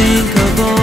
Think about.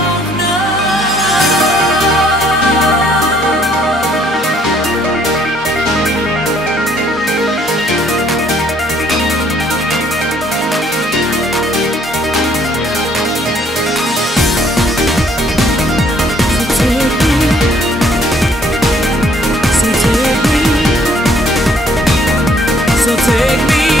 So take me